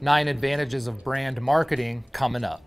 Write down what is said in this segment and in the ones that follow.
Nine advantages of brand marketing coming up.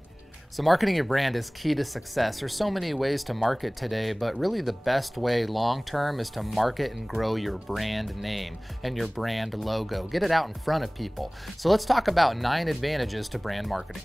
So marketing your brand is key to success. There's so many ways to market today, but really the best way long term is to market and grow your brand name and your brand logo. Get it out in front of people. So let's talk about nine advantages to brand marketing.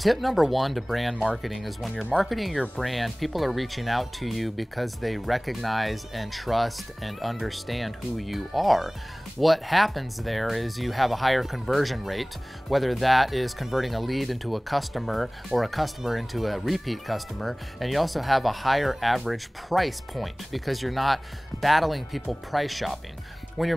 Tip number one to brand marketing is when you're marketing your brand, people are reaching out to you because they recognize and trust and understand who you are. What happens there is you have a higher conversion rate, whether that is converting a lead into a customer or a customer into a repeat customer, and you also have a higher average price point because you're not battling people price shopping. When you're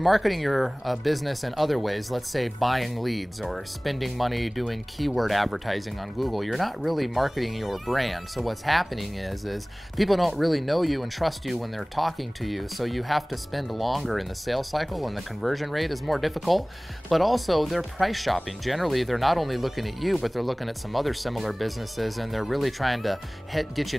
marketing your uh, business in other ways, let's say buying leads or spending money doing keyword advertising on Google, you're not really marketing your brand. So what's happening is, is people don't really know you and trust you when they're talking to you. So you have to spend longer in the sales cycle and the conversion rate is more difficult, but also they're price shopping. Generally, they're not only looking at you, but they're looking at some other similar businesses and they're really trying to hit, get you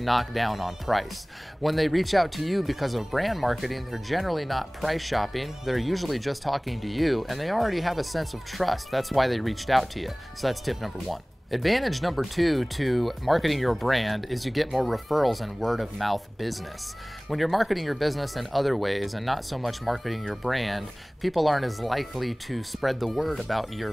knocked down on price. When they reach out to you because of brand marketing, they're generally not price shopping they're usually just talking to you and they already have a sense of trust. That's why they reached out to you. So that's tip number one. Advantage number two to marketing your brand is you get more referrals and word of mouth business. When you're marketing your business in other ways and not so much marketing your brand, people aren't as likely to spread the word about your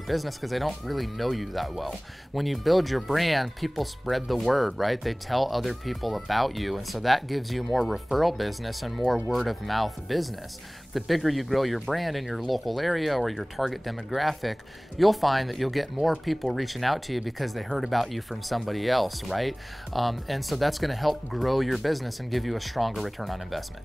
business because they don't really know you that well. When you build your brand, people spread the word, right? They tell other people about you. And so that gives you more referral business and more word of mouth business. The bigger you grow your brand in your local area or your target demographic, you'll find that you'll get more people reaching out to you because they heard about you from somebody else, right? Um, and so that's gonna help grow your business and give you a stronger return on investment.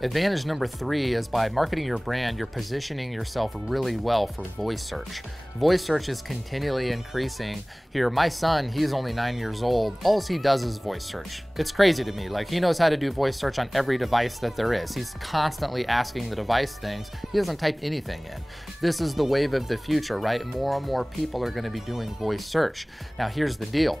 Advantage number three is by marketing your brand, you're positioning yourself really well for voice search. Voice search is continually increasing. Here, my son, he's only nine years old. All he does is voice search. It's crazy to me. Like he knows how to do voice search on every device that there is. He's constantly asking the device things. He doesn't type anything in. This is the wave of the future, right? More and more people are gonna be doing voice search. Now here's the deal.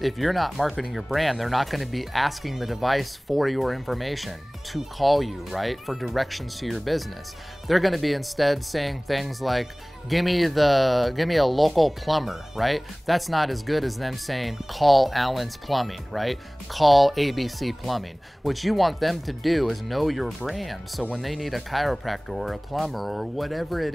If you're not marketing your brand, they're not gonna be asking the device for your information to call you, right? For directions to your business. They're gonna be instead saying things like, give me the give me a local plumber right that's not as good as them saying call allen's plumbing right call abc plumbing what you want them to do is know your brand so when they need a chiropractor or a plumber or whatever it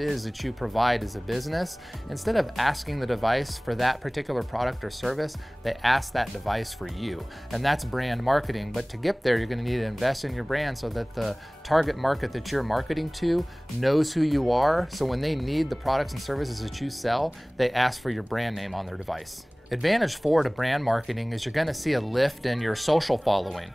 is that you provide as a business instead of asking the device for that particular product or service they ask that device for you and that's brand marketing but to get there you're going to need to invest in your brand so that the target market that you're marketing to knows who you are so when they need the products and services that you sell, they ask for your brand name on their device. Advantage four to brand marketing is you're gonna see a lift in your social following.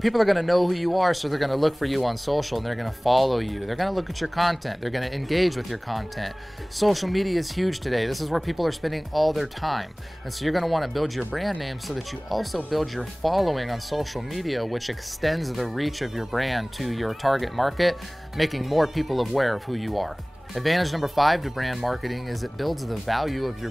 People are gonna know who you are, so they're gonna look for you on social and they're gonna follow you. They're gonna look at your content. They're gonna engage with your content. Social media is huge today. This is where people are spending all their time. And so you're gonna wanna build your brand name so that you also build your following on social media, which extends the reach of your brand to your target market, making more people aware of who you are. Advantage number five to brand marketing is it builds the value of your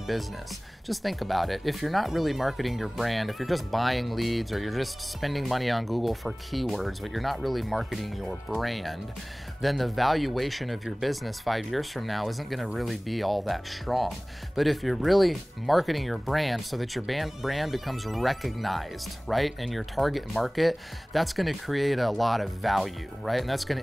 business. Just think about it. If you're not really marketing your brand, if you're just buying leads or you're just spending money on Google for keywords, but you're not really marketing your brand, then the valuation of your business five years from now isn't gonna really be all that strong. But if you're really marketing your brand so that your brand becomes recognized, right, in your target market, that's gonna create a lot of value, right? And that's gonna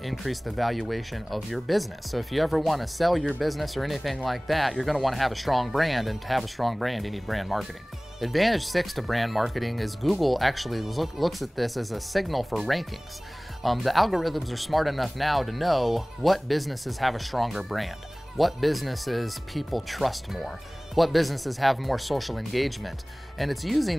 increase the valuation of your business. So if you ever wanna sell your business or anything like that, you're gonna wanna have a strong brand and to have a strong brand brand, you need brand marketing. Advantage six to brand marketing is Google actually look, looks at this as a signal for rankings. Um, the algorithms are smart enough now to know what businesses have a stronger brand, what businesses people trust more, what businesses have more social engagement. And it's using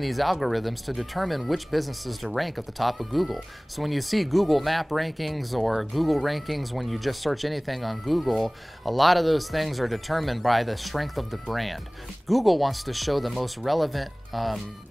these algorithms to determine which businesses to rank at the top of Google. So when you see Google map rankings or Google rankings when you just search anything on Google, a lot of those things are determined by the strength of the brand. Google wants to show the most relevant um,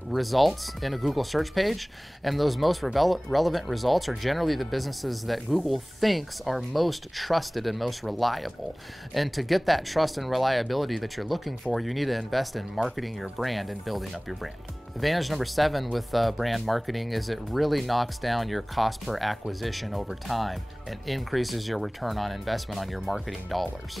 results in a Google search page. And those most relevant results are generally the businesses that Google thinks are most trusted and most reliable. And to get that trust and reliability that you're looking for, you need to invest in marketing your brand and building up your brand. Advantage number seven with uh, brand marketing is it really knocks down your cost per acquisition over time and increases your return on investment on your marketing dollars.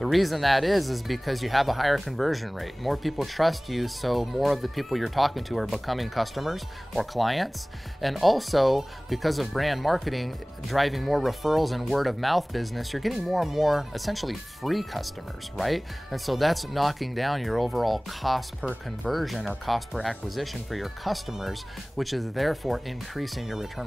The reason that is, is because you have a higher conversion rate. More people trust you, so more of the people you're talking to are becoming customers or clients. And also, because of brand marketing driving more referrals and word of mouth business, you're getting more and more essentially free customers, right? And so that's knocking down your overall cost per conversion or cost per acquisition acquisition for your customers, which is therefore increasing your return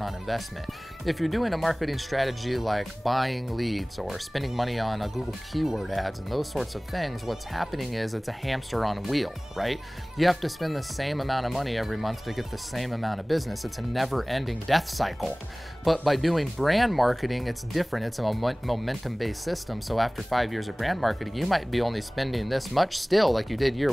on investment. If you're doing a marketing strategy like buying leads or spending money on a Google keyword ads and those sorts of things, what's happening is it's a hamster on a wheel, right? You have to spend the same amount of money every month to get the same amount of business. It's a never ending death cycle. But by doing brand marketing, it's different. It's a momentum based system. So after five years of brand marketing, you might be only spending this much still like you did year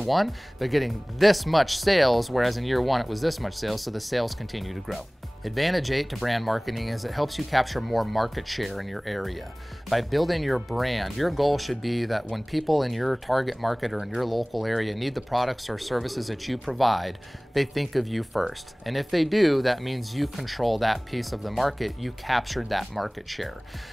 one, but getting this much sales, whereas whereas in year one it was this much sales, so the sales continue to grow. Advantage 8 to brand marketing is it helps you capture more market share in your area. By building your brand, your goal should be that when people in your target market or in your local area need the products or services that you provide, they think of you first. And if they do, that means you control that piece of the market, you captured that market share.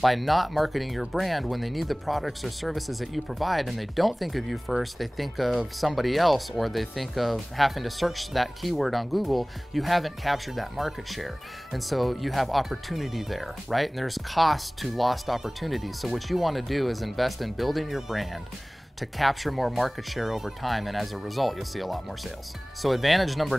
By not marketing your brand, when they need the products or services that you provide and they don't think of you first, they think of somebody else or they think of having to search that keyword on Google, you haven't captured that market share. And so you have opportunity there, right? And there's cost to lost opportunity. So what you want to do is invest in building your brand to capture more market share over time. And as a result, you'll see a lot more sales. So advantage number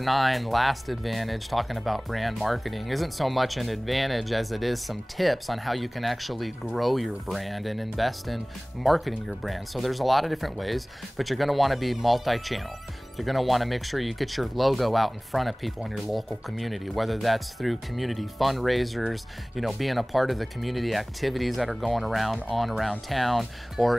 nine, last advantage, talking about brand marketing, isn't so much an advantage as it is some tips on how you can actually grow your brand and invest in marketing your brand. So there's a lot of different ways, but you're gonna wanna be multi-channel. You're gonna wanna make sure you get your logo out in front of people in your local community, whether that's through community fundraisers, you know, being a part of the community activities that are going around on around town, or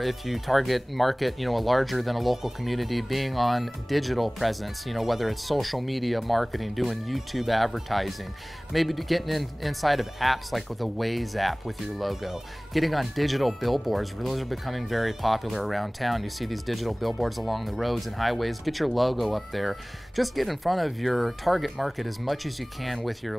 if you target market, you know, a larger than a local community, being on digital presence, you know, whether it's social media marketing, doing YouTube advertising, maybe getting in, inside of apps like the Waze app with your logo, getting on digital billboards, those are becoming very popular around town. You see these digital billboards along the roads and highways, get your logo logo up there. Just get in front of your target market as much as you can with your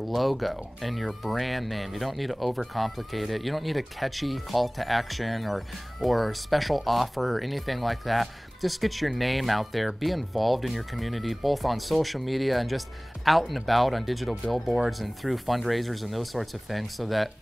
logo and your brand name. You don't need to overcomplicate it. You don't need a catchy call to action or, or special offer or anything like that. Just get your name out there, be involved in your community, both on social media and just out and about on digital billboards and through fundraisers and those sorts of things so that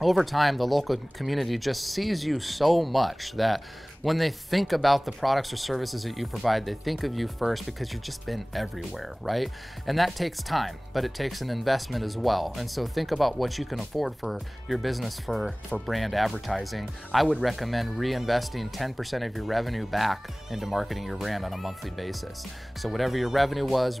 over time, the local community just sees you so much that when they think about the products or services that you provide, they think of you first because you've just been everywhere, right? And that takes time, but it takes an investment as well. And so think about what you can afford for your business for, for brand advertising. I would recommend reinvesting 10% of your revenue back into marketing your brand on a monthly basis. So whatever your revenue was,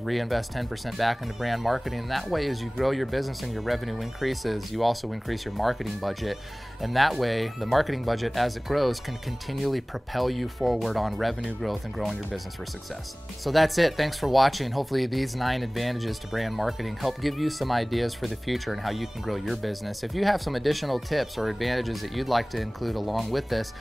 reinvest 10% back into brand marketing. That way, as you grow your business and your revenue increases, you also increase your marketing budget. And that way, the marketing budget, as it grows, can continually propel you forward on revenue growth and growing your business for success. So that's it. Thanks for watching. Hopefully these nine advantages to brand marketing help give you some ideas for the future and how you can grow your business. If you have some additional tips or advantages that you'd like to include along with this,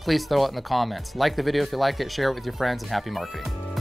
please throw it in the comments. Like the video if you like it, share it with your friends, and happy marketing.